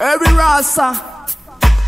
Every rasa,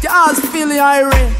just feel the iron.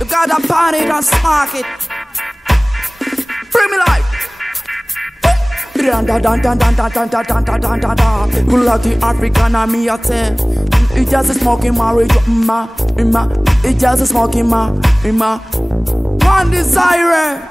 You got a party, just spark it. Bring me life. Dun dun dun dun dun dun dun dun. Gud Lucky African and me a tell. It just a smoking marriage, ma, ma. It just a smoking ma, ma. One desire.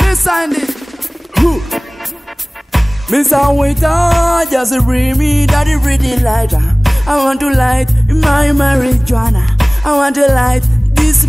Listen it. Miss a waiter, just bring me that pretty lighter. I want to light my marijuana. I want to light this.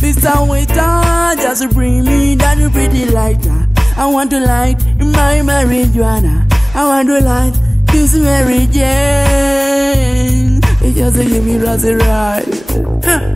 Miss a waiter, just bring me that pretty lighter. I want to light my marijuana. I want to light this marijuana. It just give me of right.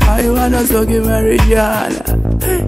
I wanna smoke marijuana.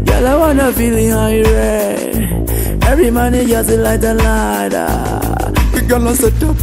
Girl, I wanna feel high Every man is just like a ladder. The girl a set up,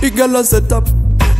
the girl a set up.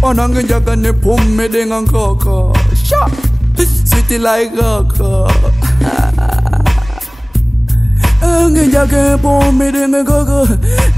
Wananga jaga ne pum me dengan koko. Sha, sweetie like koko. Nge jaga pum me dengan koko.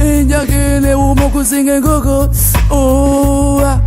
Jaga ne umo kusinge koko. Oh,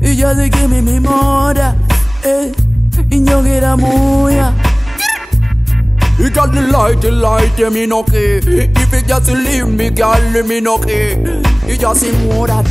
you just give me me more. Eh, inyongera moya. Got the light, the light, yeah, me care. If you just leave me, girl, me no care. You just more that.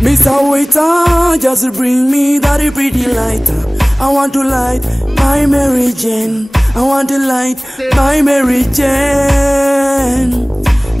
Mr. Waiter, just bring me that pretty lighter. I want to light my Mary Jane. I want to light my Mary Jane.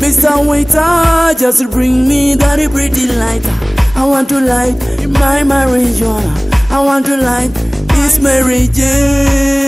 Mr. Waiter, just bring me that pretty lighter. I want to light my marijuana. I want to light this Mary Jane.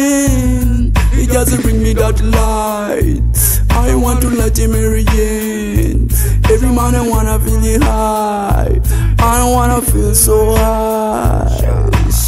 Just bring me that light. I want to let Mary Jane. Every man I wanna feel it high. I don't wanna feel so high.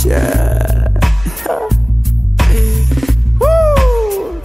Yeah. Woo!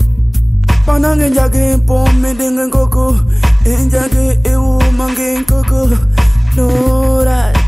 Panang jage pom me dengan koko, enjage ewu mangeng koko. No that.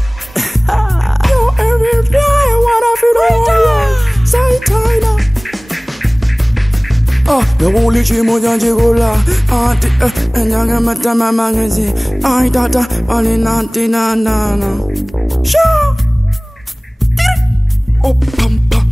Oh, the only dream was on Jigola. Auntie, uh, and young and my magazine. I thought all in auntie na na na. Sure. Oh, pam pam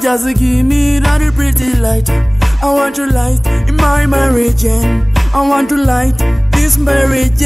just give me that pretty light. I want to light in my marriage. I want to light this marriage.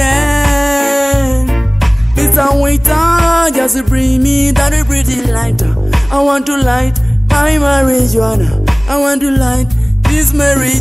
Mr. Waiter, just bring me that pretty lighter. I want to light my marijuana. I want to light this marriage.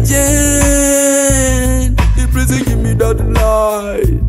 The please give me that light.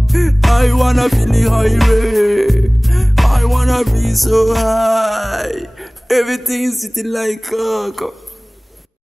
I wanna feel the high ray. I wanna be so high. Everything is sitting like cocoa.